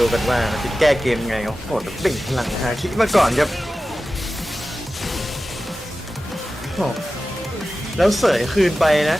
ดูกันว่ามันจะแก้เกมไงโอ้โหเบ่งพลังฮาคิมาก่อนครับโอ้แล้วเสยคืนไปนะ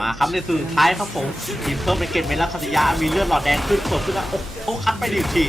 มาครับในสุดท้ายครับผมทีมเพิ่มเป็นเกตเมลัสคาติยามีเลือดหลอดแดงขึ้นสดขึ้นแล้วโอ้โหคัดไปหนึ่งที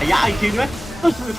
ระยะอีกทีด้วย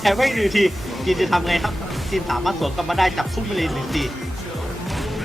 แถมไม่หนึ่งทีจีนจะทำไงครับจีนสามารถสวนกลับมาได้จับทุ่มไปเลยหนึ่งที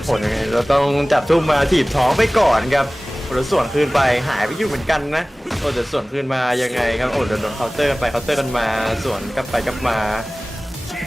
โหยังไงเราต้องจับทุ่มมาถีบท้องไปก่อนครับ โอ้แล้วส่วนคืนไปหายไปอยู่เหมือนกันนะโอ้แต่ส่วนคืนมายังไงครับโอ้เดี๋ยวโดนเคาน์เตอร์กันไปเคาน์เตอร์กันมาส่วนกลับไปกลับมา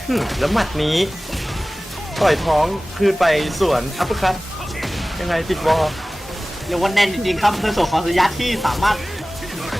หึแล้วหมัดนี้ต่อยท้องคืนไปส่วนอัปเปอร์คัตยังไงติดบอลเรียกว่าแน่นจริงๆครับในส่วนของระยะที่สามารถ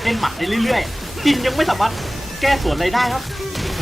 เล่นหมัดได้เรื่อยๆจีนยังไม่สามารถแก้สวนอะไรได้ครับ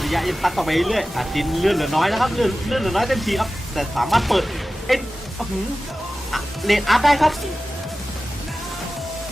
ระยะยังตัดต่อไปเรื่อยๆอะจีนเลื่อนเหลือน้อยนะครับเลื่อนเลื่อนเหลือน้อยเต็มทีครับแต่สามารถเปิดเอ็นอื้อหืออะเลนอาร์ตได้ครับ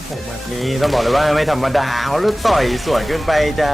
โอ้หมัดนี้ต้องบอกเลยว่าไม่ธรรมดาเขาลูกต่อยส่วนขึ้นไปจะ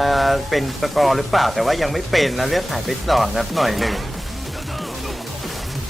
เป็นสกอร์หรือเปล่า แต่ว่ายังไม่เป็นนะเลือดหายไปสองครับหน่อยหนึ่ง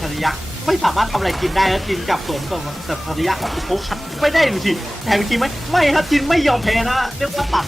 ภรรยาไม่สามารถทำอะไรกินได้แล้วจินกลับสวนก่อนแต่ภรรยาโอ้โหคัดไม่ได้จริงๆแถมจริงไหมไม่ครับจินไม่ยอมแพ้นะเรียกว่าตัด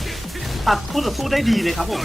ตัดคู่ต่อสู้ได้ดีเลยครับผม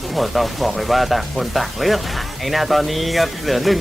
โอ้โหต้องบอกเลยว่าต่างคนต่างเลือกหายนะตอนนี้ครับเหลือหนึ่ง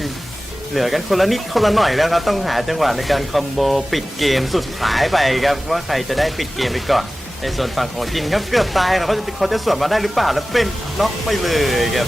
เหลือกันคนละนิดคนละหน่อยแล้วครับต้องหาจังหวะในการคอมโบปิดเกมสุดท้ายไปครับว่าใครจะได้ปิดเกมไปก่อน ในส่วนฝั่งของจินครับเกือบตายแล้วเขาจะเขาจะสวนมาได้หรือเปล่าแล้วเป็นน็อกไปเลยครับ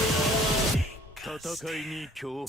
戦いに強